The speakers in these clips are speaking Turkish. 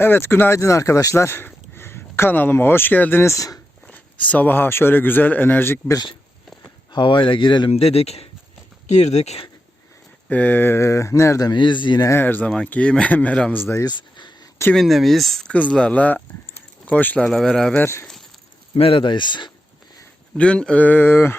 Evet günaydın arkadaşlar. Kanalıma hoş geldiniz. Sabaha şöyle güzel enerjik bir havayla girelim dedik. Girdik. Ee, nerede miyiz? Yine her zamanki meramızdayız. Kiminle miyiz? Kızlarla, koçlarla beraber meradayız. Dün ee,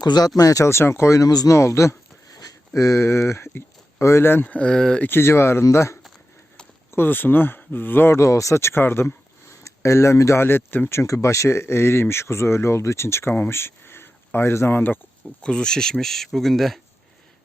kuzu atmaya çalışan koyunumuz ne oldu? Ee, öğlen ee, iki civarında kuzusunu zor da olsa çıkardım. Elle müdahale ettim çünkü başı eğriymiş kuzu öyle olduğu için çıkamamış. Ayrı zamanda kuzu şişmiş. Bugün de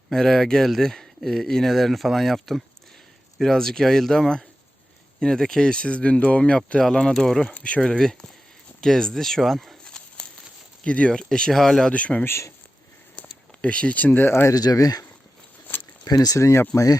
meraya geldi. Ee, iğnelerini falan yaptım. Birazcık yayıldı ama yine de keyifsiz. Dün doğum yaptığı alana doğru şöyle bir gezdi. Şu an gidiyor. Eşi hala düşmemiş. Eşi için de ayrıca bir penisilin yapmayı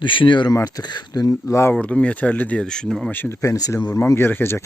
düşünüyorum artık. Dün la vurdum yeterli diye düşündüm ama şimdi penisilin vurmam gerekecek.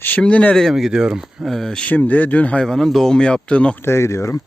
Şimdi nereye mi gidiyorum? Ee, şimdi dün hayvanın doğumu yaptığı noktaya gidiyorum.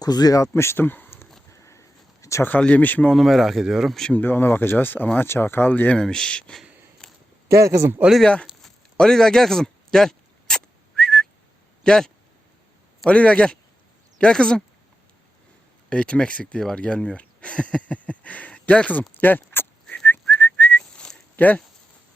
Kuzuyu atmıştım. Çakal yemiş mi onu merak ediyorum. Şimdi ona bakacağız ama çakal yememiş. Gel kızım. Olivia. Olivia gel kızım. Gel. Gel. Olivia gel. Gel kızım. Eğitim eksikliği var gelmiyor. gel kızım gel. Gel.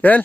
Gel.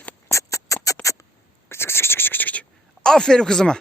Aferin kızıma.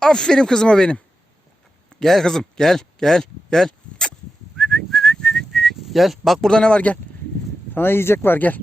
Aferin kızıma benim. Gel kızım gel gel gel. Gel bak burada ne var gel. Sana yiyecek var gel.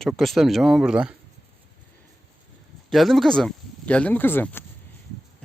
Çok göstermeyeceğim ama burada. Geldi mi kızım? Geldi mi kızım?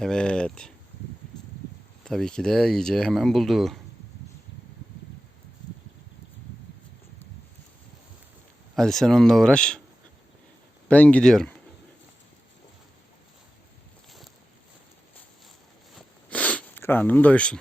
Evet. Tabii ki de yiyeceği hemen buldu. Hadi sen onunla uğraş. Ben gidiyorum. Karnını doyursun.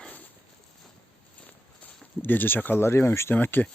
Gece çakallar yememiş. Demek ki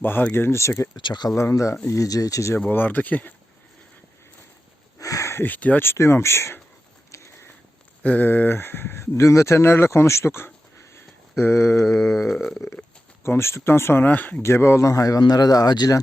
bahar gelince çaka- çakalların da yiyeceği içeceği bolardı ki ihtiyaç duymamış. Ee, dün veterinerle konuştuk. Ee, konuştuktan sonra gebe olan hayvanlara da acilen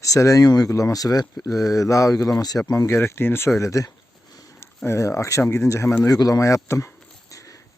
selenyum uygulaması ve e, lağ uygulaması yapmam gerektiğini söyledi. Ee, akşam gidince hemen uygulama yaptım.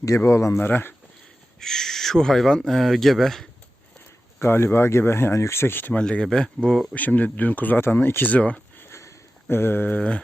Gebe olanlara. Şu hayvan e, gebe. Galiba gebe yani yüksek ihtimalle gebe. Bu şimdi dün kuzu atanın ikizi o. Ee,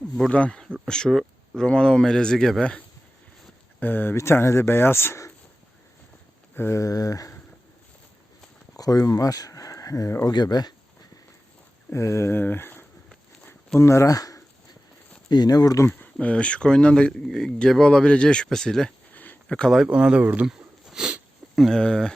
buradan şu Romanov melezi gebe. Ee, bir tane de beyaz e, koyun var. E, o gebe. E, bunlara iğne vurdum. E, şu koyundan da gebe olabileceği şüphesiyle yakalayıp ona da vurdum. E,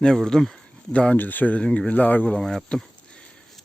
ne vurdum? Daha önce de söylediğim gibi la uygulama yaptım.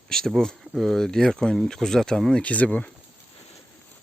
İşte bu e, diğer koyunun kuzu atanın ikizi bu.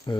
E,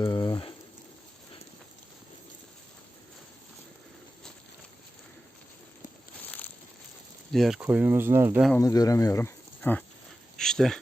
diğer koyunumuz nerede? Onu göremiyorum. Ha, işte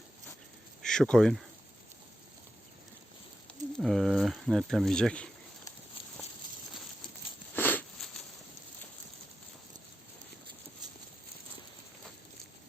şu koyun. E, netlemeyecek.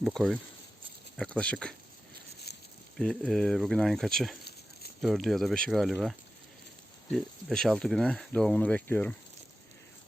Bu koyun. Yaklaşık bir e, bugün ayın kaçı? Dördü ya da beşi galiba. Bir 5-6 güne doğumunu bekliyorum.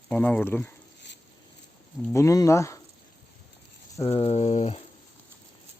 Ona vurdum. Bununla e,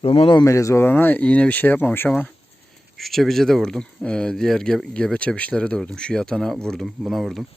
Romanov melezi olana yine bir şey yapmamış ama şu çebice de vurdum. E, diğer ge- gebe çebişlere de vurdum. Şu yatana vurdum. Buna vurdum.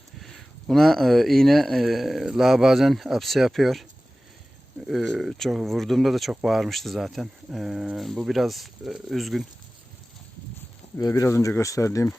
Buna e, iğne e, la bazen apse yapıyor. E, çok vurduğumda da çok bağırmıştı zaten. E, bu biraz e, üzgün. Ve biraz önce gösterdiğim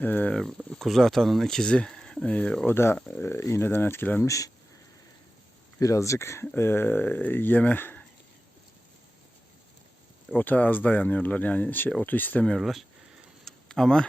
e, kuzu atanın ikizi e, o da e, iğneden etkilenmiş. Birazcık e, yeme ota az dayanıyorlar yani şey otu istemiyorlar. Ama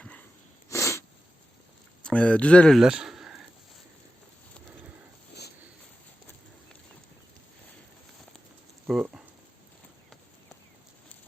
e, düzelirler. Bu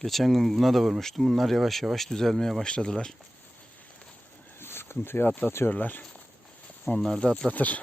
geçen gün buna da vurmuştum. Bunlar yavaş yavaş düzelmeye başladılar. Sıkıntıyı atlatıyorlar. Onlar da atlatır.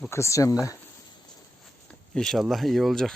Bu kısacağım da inşallah iyi olacak.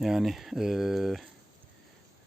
Yani eee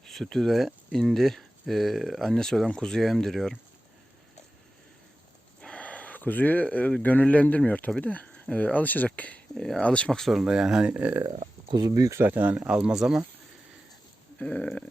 sütü de indi. Eee annesi olan kuzuya emdiriyorum. Kuzuyu e, gönüllendirmiyor tabi de. E, alışacak. E, alışmak zorunda yani. Hani e, kuzu büyük zaten hani almaz ama e,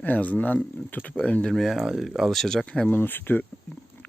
en azından tutup emdirmeye alışacak. Hem bunun sütü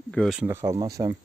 göğsünde kalmaz hem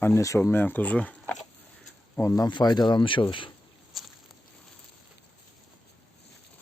annesi olmayan kuzu ondan faydalanmış olur.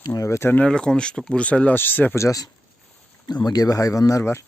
E, veterinerle konuştuk. Brusella aşısı yapacağız. Ama gebe hayvanlar var.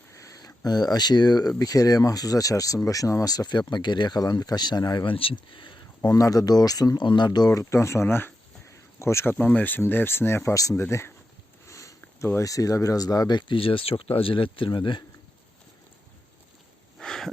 E, aşıyı bir kereye mahsus açarsın. Boşuna masraf yapma geriye kalan birkaç tane hayvan için. Onlar da doğursun. Onlar doğurduktan sonra koç katma mevsiminde hepsine yaparsın dedi. Dolayısıyla biraz daha bekleyeceğiz. Çok da acele ettirmedi.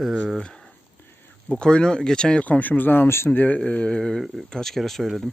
Ee, bu koyunu geçen yıl komşumuzdan almıştım diye e, kaç kere söyledim.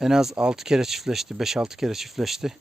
En az 6 kere çiftleşti. 5-6 kere çiftleşti.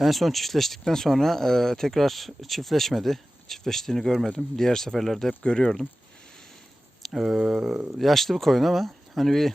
En son çiftleştikten sonra e, tekrar çiftleşmedi. Çiftleştiğini görmedim. Diğer seferlerde hep görüyordum. E, yaşlı bir koyun ama hani bir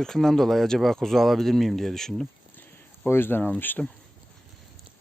ırkından dolayı acaba kuzu alabilir miyim diye düşündüm. O yüzden almıştım.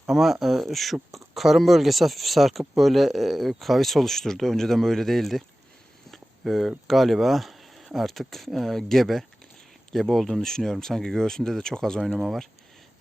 Ama e, şu karın bölgesi hafif sarkıp böyle e, kavis oluşturdu. Önceden böyle değildi. E, galiba artık e, gebe. Gebe olduğunu düşünüyorum. Sanki göğsünde de çok az oynama var.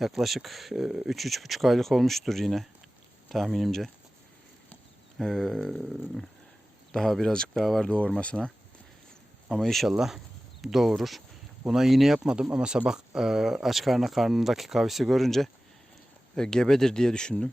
Yaklaşık 3-3,5 aylık olmuştur yine tahminimce. E, daha birazcık daha var doğurmasına. Ama inşallah doğurur. Buna iğne yapmadım ama sabah e, aç karnına karnındaki kavisi görünce e, gebedir diye düşündüm.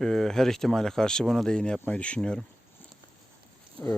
E, her ihtimale karşı buna da iğne yapmayı düşünüyorum. E,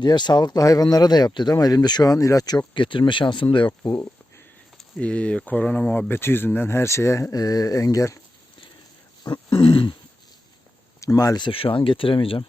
diğer sağlıklı hayvanlara da yap dedi ama elimde şu an ilaç yok. Getirme şansım da yok bu e, korona muhabbeti yüzünden her şeye engel. Maalesef şu an getiremeyeceğim.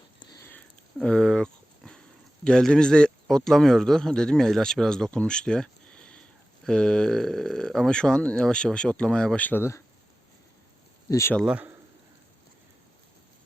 Geldiğimizde otlamıyordu. Dedim ya ilaç biraz dokunmuş diye. Ee, ama şu an yavaş yavaş otlamaya başladı. İnşallah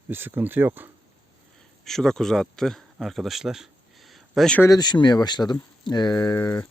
bir sıkıntı yok. Şu da kuzu attı arkadaşlar. Ben şöyle düşünmeye başladım. Ee,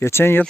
geçen yıl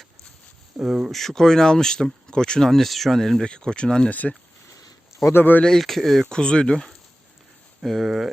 e, şu koyunu almıştım. Koçun annesi şu an elimdeki koçun annesi. O da böyle ilk e, kuzuydu. Ee,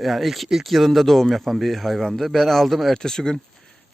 yani ilk ilk yılında doğum yapan bir hayvandı. Ben aldım ertesi gün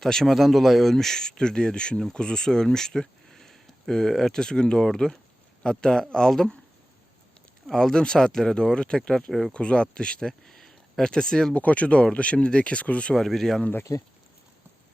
taşımadan dolayı ölmüştür diye düşündüm. Kuzusu ölmüştü. Ee, ertesi gün doğurdu. Hatta aldım. Aldığım saatlere doğru tekrar e, kuzu attı işte. Ertesi yıl bu koçu doğurdu. Şimdi de ikiz kuzusu var biri yanındaki.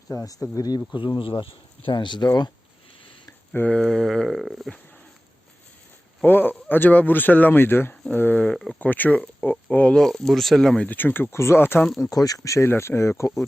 Bir tanesi de gri bir kuzumuz var. Bir tanesi de o. Ee, o acaba Brusella mıydı? Ee, koçu o, oğlu Brusella mıydı? Çünkü kuzu atan koç şeyler e, ko-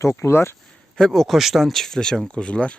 toklular hep o koçtan çiftleşen kuzular.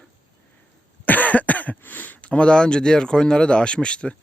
Ama daha önce diğer koyunlara da aşmıştı.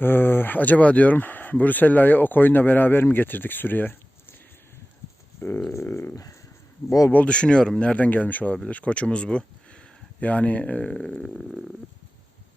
Ee, acaba diyorum Brusella'yı o koyunla beraber mi getirdik sürüye? Ee, bol bol düşünüyorum. Nereden gelmiş olabilir? Koçumuz bu. Yani e,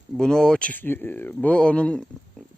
bunu o çift bu onun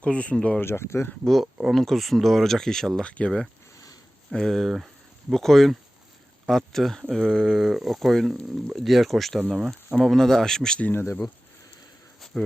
kuzusunu doğuracaktı. Bu onun kuzusunu doğuracak inşallah gebe. Ee, bu koyun attı. Ee, o koyun diğer koçtan da mı? Ama buna da aşmıştı yine de bu. Ee,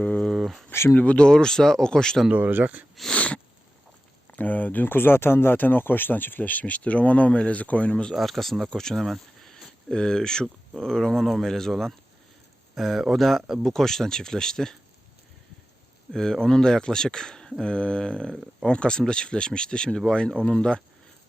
şimdi bu doğurursa o koçtan doğuracak. Ee, dün kuzu atan zaten o koçtan çiftleşmişti. Romanov melezi koyunumuz arkasında koçun hemen. Ee, şu Romanov melezi olan. Ee, o da bu koçtan çiftleşti. Ee, onun da yaklaşık e, 10 Kasım'da çiftleşmişti. Şimdi bu ayın 10'unda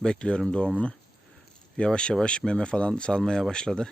bekliyorum doğumunu yavaş yavaş meme falan salmaya başladı.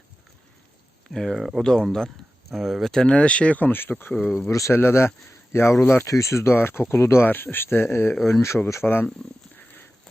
Ee, o da ondan. Ee, veterinere şeyi konuştuk. Ee, Brusella'da yavrular tüysüz doğar, kokulu doğar, işte e, ölmüş olur falan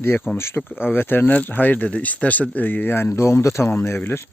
diye konuştuk. Ee, veteriner hayır dedi. İsterse e, yani doğumu da tamamlayabilir.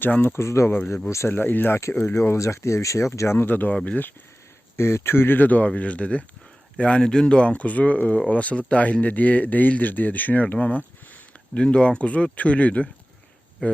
Canlı kuzu da olabilir Brusella. illaki ölü olacak diye bir şey yok. Canlı da doğabilir. E, tüylü de doğabilir dedi. Yani dün doğan kuzu e, olasılık dahilinde diye değildir diye düşünüyordum ama Dün doğan kuzu tüylüydü. Ee,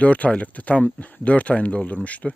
4 aylıktı. Tam 4 ayını doldurmuştu.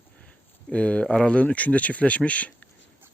Ee, aralığın 3'ünde çiftleşmiş.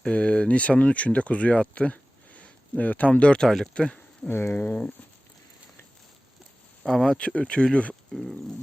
Ee, Nisan'ın 3'ünde kuzuya attı. Ee, tam 4 aylıktı. Ee, ama tüylü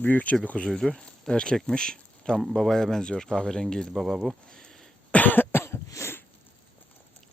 büyükçe bir kuzuydu. Erkekmiş. Tam babaya benziyor. Kahverengiydi baba bu.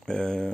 Ee,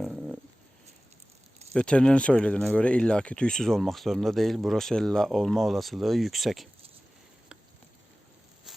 veterinerin söylediğine göre illaki tüysüz olmak zorunda değil. Brusella olma olasılığı yüksek.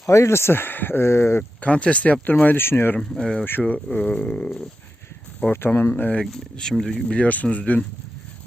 Hayırlısı. Ee, kan testi yaptırmayı düşünüyorum. Ee, şu e, ortamın e, şimdi biliyorsunuz dün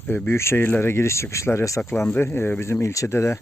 e, büyük şehirlere giriş çıkışlar yasaklandı. E, bizim ilçede de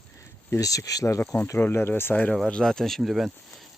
giriş çıkışlarda kontroller vesaire var. Zaten şimdi ben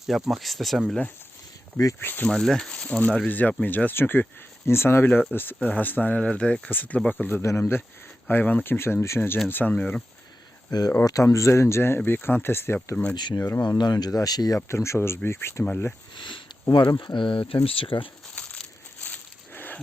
yapmak istesem bile büyük bir ihtimalle onlar biz yapmayacağız. Çünkü insana bile e, hastanelerde kısıtlı bakıldığı dönemde hayvanı kimsenin düşüneceğini sanmıyorum. E, ortam düzelince bir kan testi yaptırmayı düşünüyorum. Ondan önce de aşıyı yaptırmış oluruz büyük bir ihtimalle. Umarım e, temiz çıkar.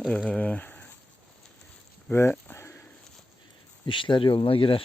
E, ve işler yoluna girer.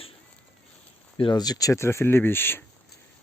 Birazcık çetrefilli bir iş.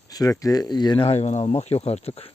Sürekli yeni hayvan almak yok artık.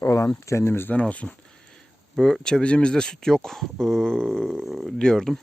Olan kendimizden olsun. Bu çebicimizde süt yok ee, diyordum.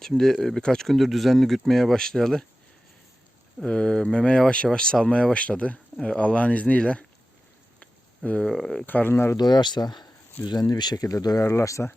Şimdi birkaç gündür düzenli gütmeye başlayalı. Ee, meme yavaş yavaş salmaya başladı. Ee, Allah'ın izniyle e, karınları doyarsa, düzenli bir şekilde doyarlarsa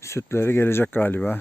sütleri gelecek galiba.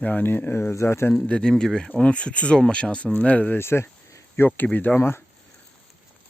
Yani e, zaten dediğim gibi onun sütsüz olma şansının neredeyse yok gibiydi ama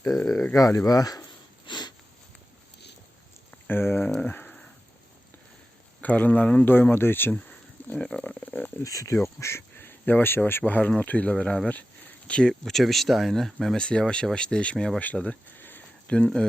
e, galiba e, karınlarının doymadığı için e, e, sütü yokmuş. Yavaş yavaş baharın otuyla beraber ki bu çeviş de aynı. Memesi yavaş yavaş değişmeye başladı. Dün e,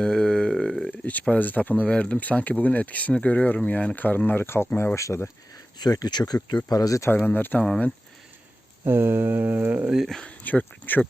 iç parazit hapını verdim. Sanki bugün etkisini görüyorum yani karınları kalkmaya başladı. Sürekli çöküktü. Parazit hayvanları tamamen e, çök, çök,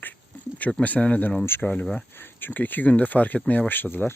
çökmesine neden olmuş galiba. Çünkü iki günde fark etmeye başladılar.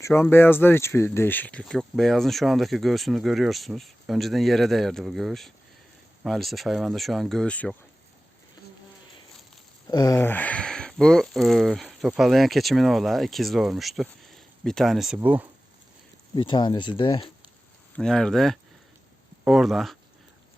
Şu an beyazda hiçbir değişiklik yok. Beyazın şu andaki göğsünü görüyorsunuz. Önceden yere değerdi bu göğüs. Maalesef hayvanda şu an göğüs yok. Ee, bu e, toparlayan keçimin oğlağı ikiz doğurmuştu. Bir tanesi bu. Bir tanesi de nerede? Orada.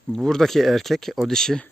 Buradaki erkek o dişi.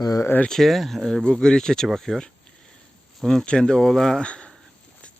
Ee, erkeğe e, bu gri keçi bakıyor. Bunun kendi oğlağı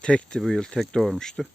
tekti bu yıl. Tek doğurmuştu.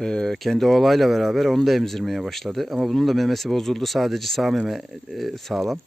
Ee, kendi oğlayla beraber onu da emzirmeye başladı. Ama bunun da memesi bozuldu. Sadece sağ meme e, sağlam.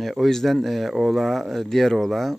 E, o yüzden e, oğlağı, e, diğer oğlağı,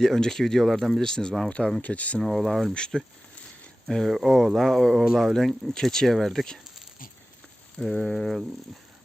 e, önceki videolardan bilirsiniz Mahmut abinin keçisinin oğlağı ölmüştü. E, o oğlağı, o oğlağı ölen keçiye verdik. E,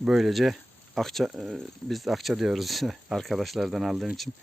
böylece akça, e, biz akça diyoruz arkadaşlardan aldığım için.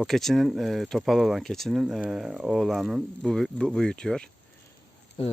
O keçinin, e, topal olan keçinin e, oğlanın bu, bu büyütüyor. E,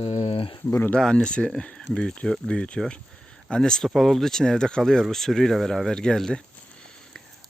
bunu da annesi büyütüyor, büyütüyor. Annesi topal olduğu için evde kalıyor. Bu sürüyle beraber geldi.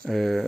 Ee,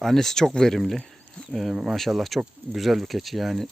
annesi çok verimli. Ee, maşallah çok güzel bir keçi yani.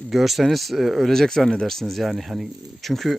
Görseniz e, ölecek zannedersiniz yani hani çünkü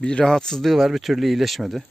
bir rahatsızlığı var bir türlü iyileşmedi.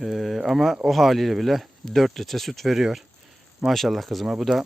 Ee, ama o haliyle bile 4 litre süt veriyor. Maşallah kızıma. Bu da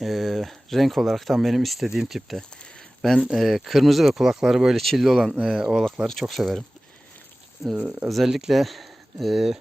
e, renk olarak tam benim istediğim tipte. Ben e, kırmızı ve kulakları böyle çilli olan e, oğlakları çok severim. E, özellikle e,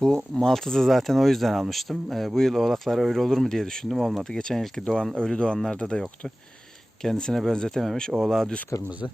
bu Maltız'ı zaten o yüzden almıştım. E, bu yıl oğlaklar öyle olur mu diye düşündüm. Olmadı. Geçen yılki doğan, ölü doğanlarda da yoktu. Kendisine benzetememiş. Oğlağı düz kırmızı.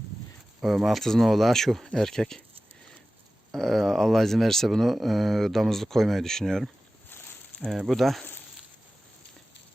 E, Maltız'ın oğlağı şu erkek. E, Allah izin verirse bunu e, damızlık koymayı düşünüyorum. E, bu da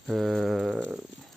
e,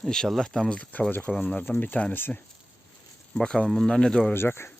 inşallah damızlık kalacak olanlardan bir tanesi. Bakalım bunlar ne doğuracak.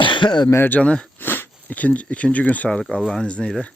Mercan'ı ikinci, ikinci gün sağlık Allah'ın izniyle.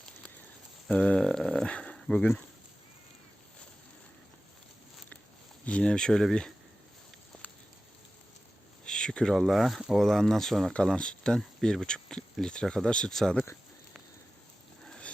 Ee, bugün yine şöyle bir şükür Allah'a oğlandan sonra kalan sütten bir buçuk litre kadar süt sağdık.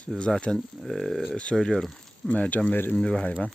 Zaten e, söylüyorum mercan verimli bir hayvan.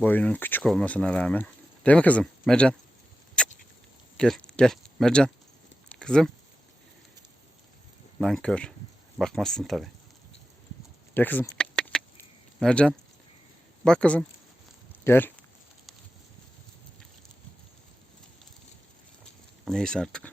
Boyunun küçük olmasına rağmen. Değil mi kızım? Mercan. Gel gel Mercan. Kızım. Nankör. Bakmazsın tabi. Gel kızım. Mercan. Bak kızım. Gel. Neyse artık.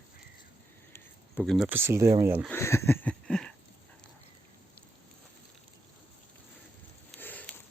Bugün de fısıldayamayalım.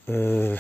Ee,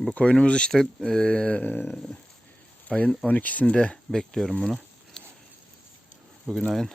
bu koyunumuz işte ee, ayın 12'sinde bekliyorum bunu. Bugün ayın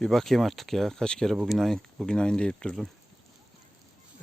bir bakayım artık ya. Kaç kere bugün ayın bugün ayın deyip durdum.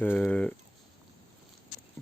Ee,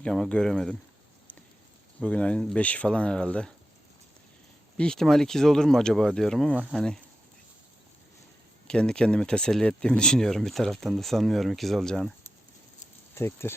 ama göremedim. Bugün ayın 5'i falan herhalde. Bir ihtimal ikiz olur mu acaba diyorum ama hani kendi kendimi teselli ettiğimi düşünüyorum bir taraftan da sanmıyorum ikiz olacağını. Tektir.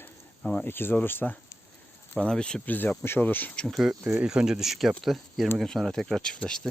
Ama ikiz olursa bana bir sürpriz yapmış olur. Çünkü e, ilk önce düşük yaptı. 20 gün sonra tekrar çiftleşti.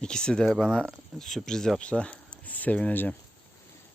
İkisi de bana sürpriz yapsa sevineceğim.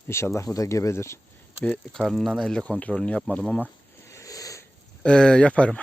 İnşallah bu da gebedir. Bir karnından elle kontrolünü yapmadım ama e, yaparım.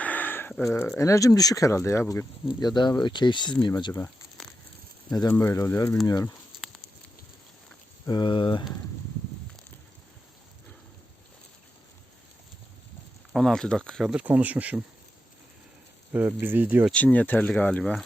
E, enerjim düşük herhalde ya bugün. Ya da keyifsiz miyim acaba? Neden böyle oluyor bilmiyorum. E, ...16 dakikadır konuşmuşum. E, bir video için yeterli galiba.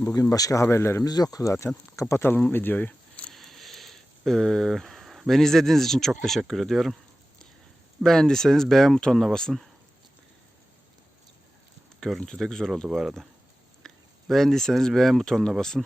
Bugün başka haberlerimiz yok zaten. Kapatalım videoyu. Ee, beni izlediğiniz için çok teşekkür ediyorum. Beğendiyseniz beğen butonuna basın. Görüntü de güzel oldu bu arada. Beğendiyseniz beğen butonuna basın.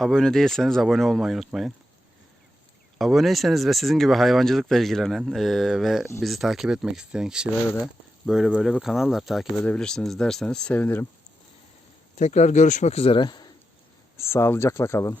Abone değilseniz abone olmayı unutmayın. Aboneyseniz ve sizin gibi hayvancılıkla ilgilenen eee, ve bizi takip etmek isteyen kişilere de böyle böyle bir kanallar takip edebilirsiniz derseniz sevinirim. Tekrar görüşmek üzere. Sağlıcakla kalın.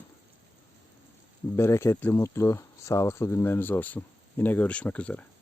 Bereketli, mutlu, sağlıklı günleriniz olsun. Yine görüşmek üzere.